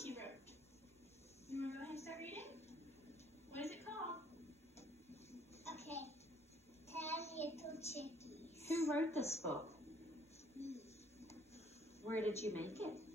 she wrote. You want to go ahead and start reading? What is it called? Okay. Ten little chickies. Who wrote this book? Me. Where did you make it?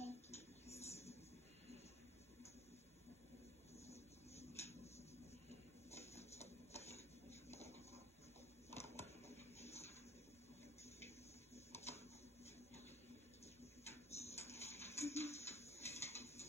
Little chickies.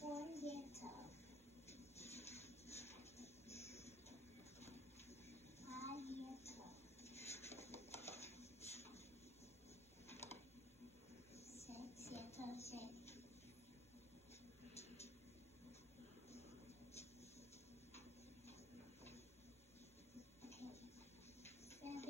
One little. Five little. Six little six. Okay.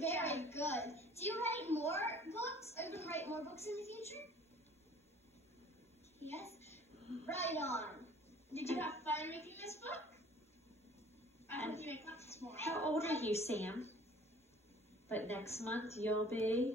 Very good. Do you write more books? Are you going to write more books in the future? Yes? Right on. Did you have fun making this book? I hope you make lots more. How old are you, Sam? But next month you'll be.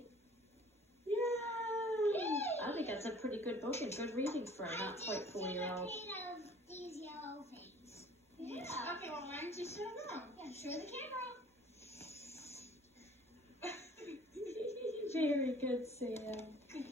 Yay! I think that's a pretty good book and good reading for a not quite four year old. of these yellow things. Yeah. Okay, well, why don't you show them? Yeah, show the camera. Very good, Sam. Good